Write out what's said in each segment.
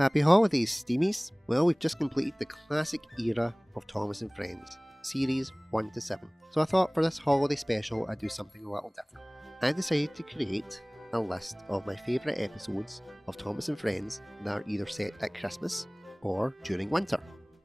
Happy holidays, Steamies! Well, we've just completed the classic era of Thomas and Friends, series 1 to 7. So I thought for this holiday special I'd do something a little different. I decided to create a list of my favourite episodes of Thomas and Friends that are either set at Christmas or during winter.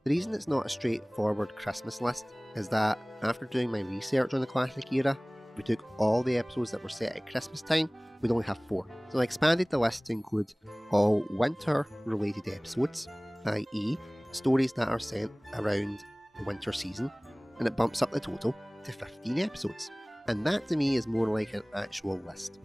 The reason it's not a straightforward Christmas list is that after doing my research on the classic era, we took all the episodes that were set at Christmas time, we'd only have four. So I expanded the list to include all winter related episodes, i.e., stories that are set around the winter season, and it bumps up the total to 15 episodes. And that to me is more like an actual list.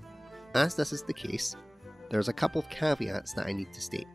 As this is the case, there's a couple of caveats that I need to state.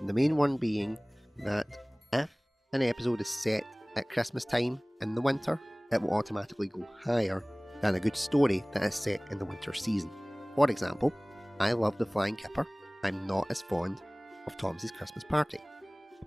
And the main one being that if an episode is set at Christmas time in the winter, it will automatically go higher than a good story that is set in the winter season. For example, I love The Flying Kipper. I'm not as fond of Thomas's Christmas Party.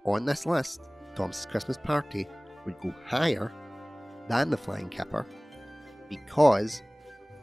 On this list, Thomas's Christmas Party would go higher than The Flying Kipper because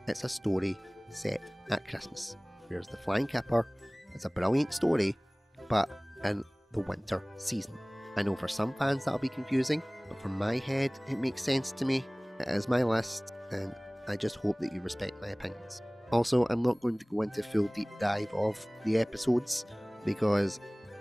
it's a story set at Christmas. Whereas The Flying Kipper is a brilliant story, but in the winter season. I know for some fans that'll be confusing, but for my head, it makes sense to me. It is my list, and I just hope that you respect my opinions. Also, I'm not going to go into full deep dive of the episodes because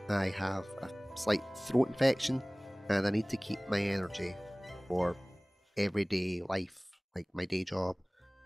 I have a slight throat infection and I need to keep my energy for everyday life, like my day job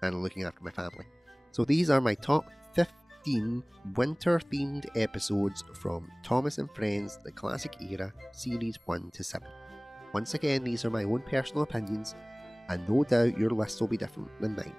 and looking after my family. So these are my top 15 winter themed episodes from Thomas and Friends The Classic Era, Series 1 to 7. Once again, these are my own personal opinions, and no doubt your list will be different than mine.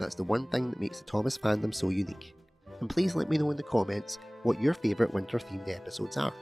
That's the one thing that makes the Thomas fandom so unique. And please let me know in the comments what your favourite winter themed episodes are.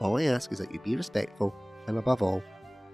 All I ask is that you be respectful, and above all,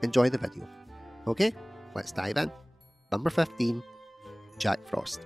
enjoy the video. Okay, let's dive in. Number 15 Jack Frost.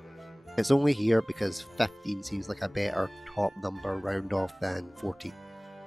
It's only here because 15 seems like a better top number round off than 14.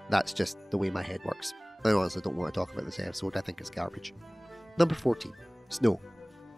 That's just the way my head works. I honestly don't want to talk about this episode, I think it's garbage. Number 14 Snow.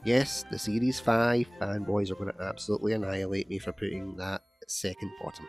Yes, the Series 5 fanboys are going to absolutely annihilate me for putting that at second bottom.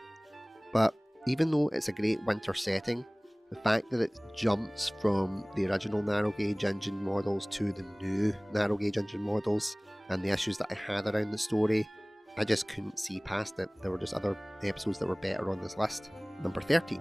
But even though it's a great winter setting, the fact that it jumps from the original narrow gauge engine models to the new narrow gauge engine models and the issues that I had around the story, I just couldn't see past it. There were just other episodes that were better on this list. Number 13,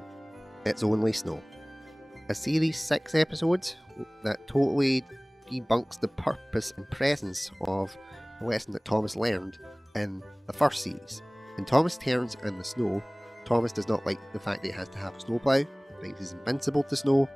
It's Only Snow. A series 6 episode that totally debunks the purpose and presence of the lesson that Thomas learned in the first series. In Thomas Terence and the Snow, Thomas does not like the fact that he has to have a snowplow, thinks he's invincible to snow.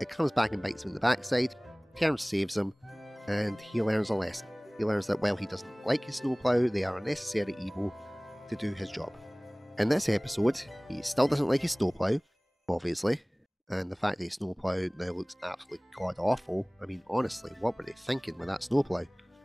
It comes back and bites him in the backside. Terence saves him, and he learns a lesson. He learns that while he doesn't like his snowplow, they are a necessary evil to do his job. In this episode, he still doesn't like his snowplow, obviously, and the fact that snowplow now looks absolutely god awful. I mean, honestly, what were they thinking with that snowplow?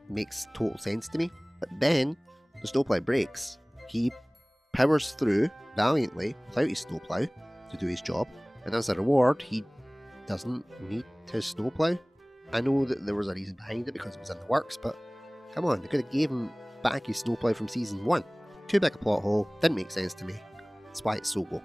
Makes total sense to me. But then the snowplow breaks. He powers through valiantly without his snowplow to do his job, and as a reward, he doesn't need his snowplow. I know that there was a reason behind it because it was in the works, but come on, they could have gave him back his snowplow from season one. Too big a plot hole, didn't make sense to me. That's why it's so low.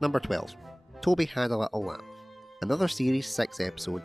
Number 12. Toby Had a Little Lamb. Another Series 6 episode.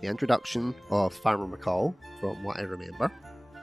The introduction of Farmer McColl, from what I remember.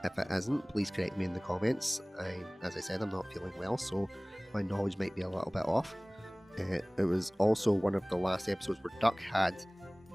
If it isn't, please correct me in the comments. I, as I said, I'm not feeling well, so my knowledge might be a little bit off. Uh, it was also one of the last episodes where Duck had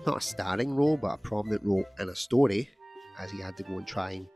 not a starring role, but a prominent role in a story, as he had to go and try and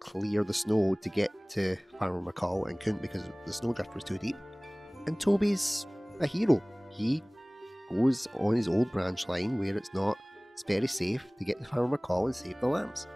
clear the snow to get to Farmer McColl and couldn't because the snowdrift was too deep. And Toby's a hero. He goes on his old branch line where it's not it's very safe to get the Farmer call and save the lambs.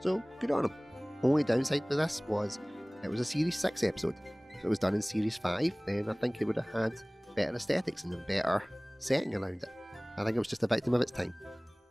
So good on him. Only downside to this was it was a Series 6 episode. If it was done in Series 5, then I think it would have had better aesthetics and a better setting around it. I think it was just a victim of its time.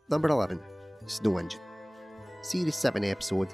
Number 11, Snow Engine. Series 7 episode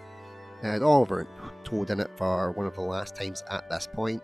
had Oliver and Toad in it for one of the last times at this point.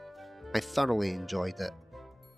I thoroughly enjoyed it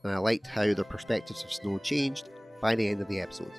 and I liked how their perspectives of Snow changed by the end of the episode.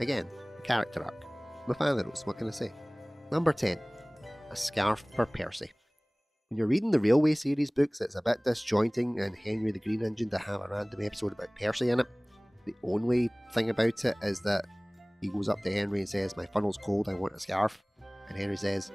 Again, character arc. Those, what can I say? Number 10. A Scarf for Percy. When you're reading the Railway series books, it's a bit disjointing and Henry the Green Engine to have a random episode about Percy in it. The only thing about it is that he goes up to Henry and says, My funnel's cold, I want a scarf. And Henry says,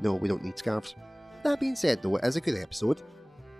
No, we don't need scarves. That being said, though, it is a good episode.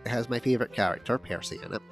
It has my favourite character, Percy, in it.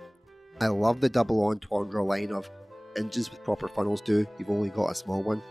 I love the double entendre line of engines with proper funnels do, you've only got a small one.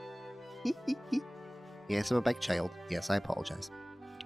yes, I'm a big child. Yes, I apologise.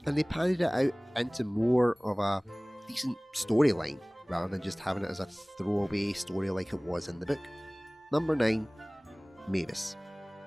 And they padded it out into more of a decent storyline rather than just having it as a throwaway story like it was in the book. Number 9 Mavis.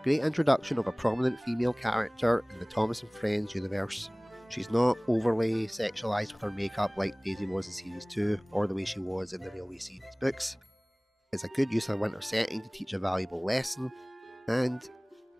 Great introduction of a prominent female character in the Thomas and Friends universe. She's not overly sexualized with her makeup like Daisy was in Series 2 or the way she was in the Railway series books. It's a good use of a winter setting to teach a valuable lesson, and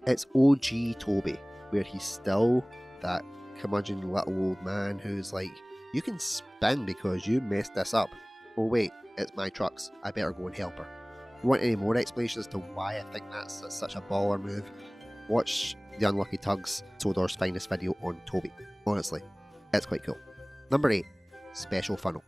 it's OG Toby, where he's still that curmudgeon little old man who's like, You can spin because you messed this up. Oh, wait, it's my trucks. I better go and help her. you want any more explanations as to why I think that's such a baller move? Watch the Unlucky Tugs Sodor's finest video on Toby. Honestly, it's quite cool. Number 8 Special Funnel.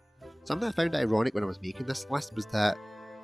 Something I found ironic when I was making this list was that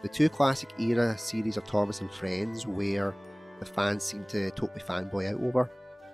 the two classic era series of Thomas and Friends, where the fans seem to totally fanboy out over,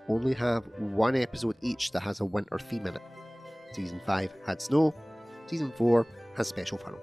only have one episode each that has a winter theme in it. Season 5 had snow, Season 4 has Special Funnel.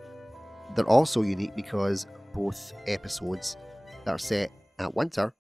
They're also unique because both episodes that are set at winter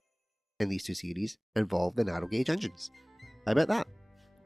in these two series involve the narrow gauge engines. How about that?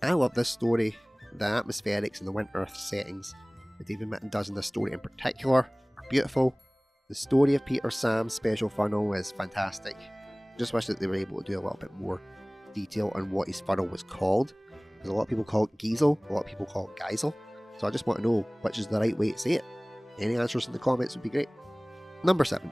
I love this story. The atmospherics and the winter Earth settings that David Mitton does in this story in particular are beautiful. The story of Peter Sam's special funnel is fantastic. Just wish that they were able to do a little bit more detail on what his funnel was called. Because a lot of people call it Giesel, a lot of people call it Geisel. So I just want to know which is the right way to say it. Any answers in the comments would be great. Number 7.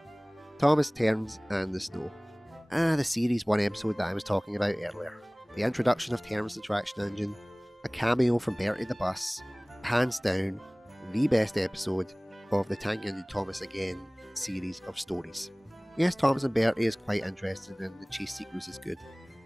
Thomas Terence and the Snow. Ah, the series 1 episode that I was talking about earlier. The introduction of Terence the Traction Engine, a cameo from Bertie the Bus, hands down, the best episode of the Tank Engine Thomas Again series of stories. Yes, Thomas and Bertie is quite interesting and the chase sequence is good.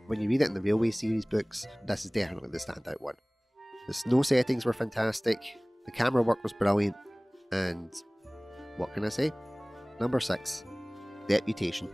When you read it in the Railway series books, this is definitely the standout one. The snow settings were fantastic, the camera work was brilliant, and what can I say? Number 6 Deputation.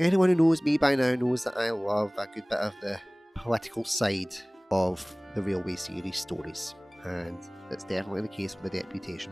Anyone who knows me by now knows that I love a good bit of the political side of the Railway series stories, and it's definitely the case with the Deputation.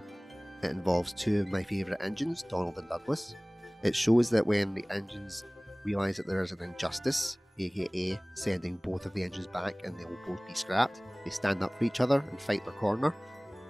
It involves two of my favourite engines, Donald and Douglas. It shows that when the engines realise that there is an injustice, aka sending both of the engines back and they will both be scrapped, they stand up for each other and fight their corner.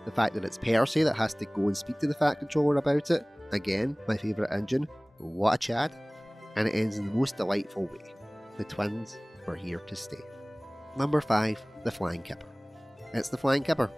The fact that it's Percy that has to go and speak to the Fat Controller about it, again, my favourite engine, what a chad. And it ends in the most delightful way. The twins were here to stay. Number 5, the Flying Kipper. It's the Flying Kipper.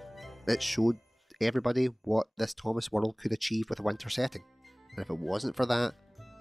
It showed everybody what this Thomas world could achieve with a winter setting. And if it wasn't for that,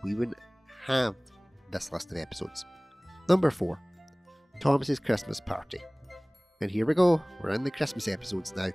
we wouldn't have this list of episodes. Number 4 Thomas's Christmas Party. And here we go, we're in the Christmas episodes now.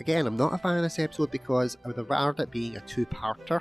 Again, I'm not a fan of this episode because I would have rather it being a two parter.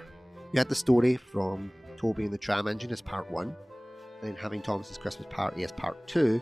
You had the story from Toby and the Tram Engine as part 1, and having Thomas's Christmas Party as part 2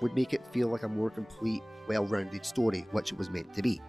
would make it feel like a more complete, well rounded story, which it was meant to be.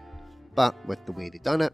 But with the way they've done it,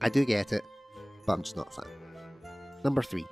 I do get it, but I'm just not a fan. Number 3.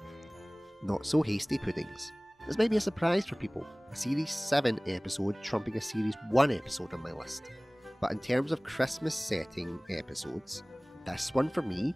Not So Hasty Puddings. This may be a surprise for people, a Series 7 episode trumping a Series 1 episode on my list. But in terms of Christmas setting episodes, this one for me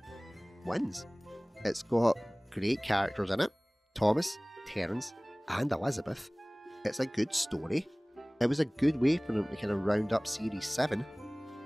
wins. It's got great characters in it Thomas, Terence, and Elizabeth. It's a good story. It was a good way for them to kind of round up Series 7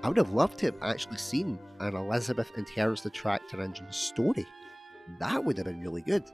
I would have loved to have actually seen an Elizabeth and Terence the Tractor Engine story. That would have been really good.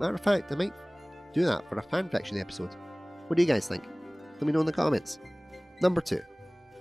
Matter of fact, I might do that for a fanfiction episode. What do you guys think? Let me know in the comments. Number 2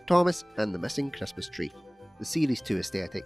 Thomas and the Missing Christmas Tree. The Series 2 aesthetic.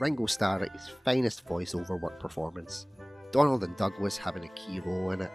Ringo Starr at his finest voiceover work performance. Donald and Douglas having a key role in it.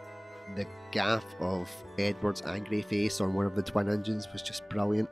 The gaff of Edward's angry face on one of the twin engines was just brilliant.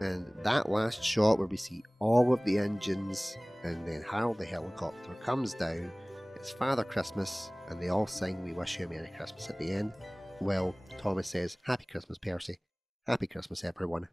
And that last shot where we see all of the engines and then Harold the helicopter comes down, it's Father Christmas, and they all sing We Wish You a Merry Christmas at the end. Well, Thomas says, Happy Christmas, Percy. Happy Christmas, everyone.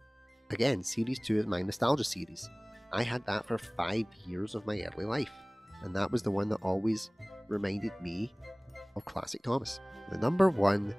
Again, Series 2 is my nostalgia series. I had that for five years of my early life, and that was the one that always reminded me of Classic Thomas. The number one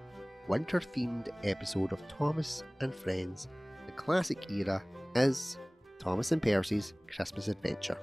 winter themed episode of Thomas and Friends, the classic era, is Thomas and Percy's Christmas Adventure.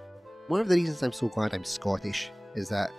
One of the reasons I'm so glad I'm Scottish is that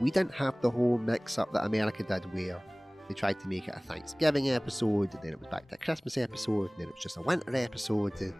we didn't have the whole mix up that America did where they tried to make it a Thanksgiving episode, and then it was back to a Christmas episode, and then it was just a winter episode, and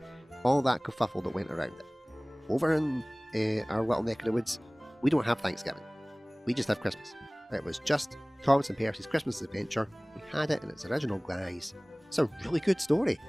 all that kerfuffle that went around it. Over in uh, our little neck of the woods, we don't have Thanksgiving. We just have Christmas. It was just Thomas and Percy's Christmas adventure. We had it in its original guise. It's a really good story.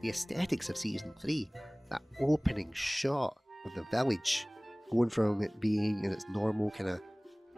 The aesthetics of season three, that opening shot of the village, going from it being in its normal kind of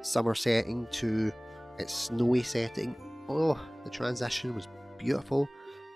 summer setting to its snowy setting. Oh, the transition was beautiful.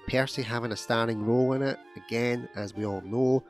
Percy having a starring role in it, again, as we all know,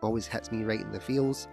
always hits me right in the feels.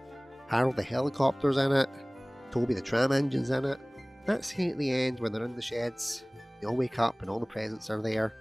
Harold the helicopter's in it, Toby the tram engine's in it. That scene at the end when they're in the sheds, they all wake up and all the presents are there.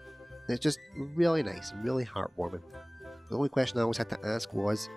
It's just really nice and really heartwarming. The only question I always had to ask was,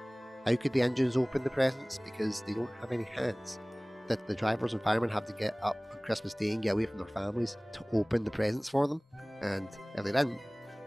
how could the engines open the presents because they don't have any hands? Did the drivers and firemen have to get up on Christmas Day and get away from their families to open the presents for them? And if they didn't,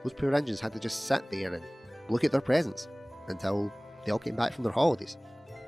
those poor engines had to just sit there and look at their presents until they all came back from their holidays.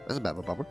That's a bit of a bummer.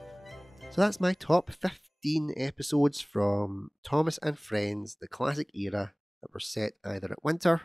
So that's my top 15 episodes from Thomas and Friends, the classic era that were set either at winter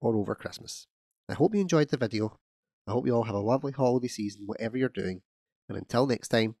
or over Christmas. I hope you enjoyed the video. I hope you all have a lovely holiday season, whatever you're doing. And until next time,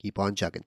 keep on chugging.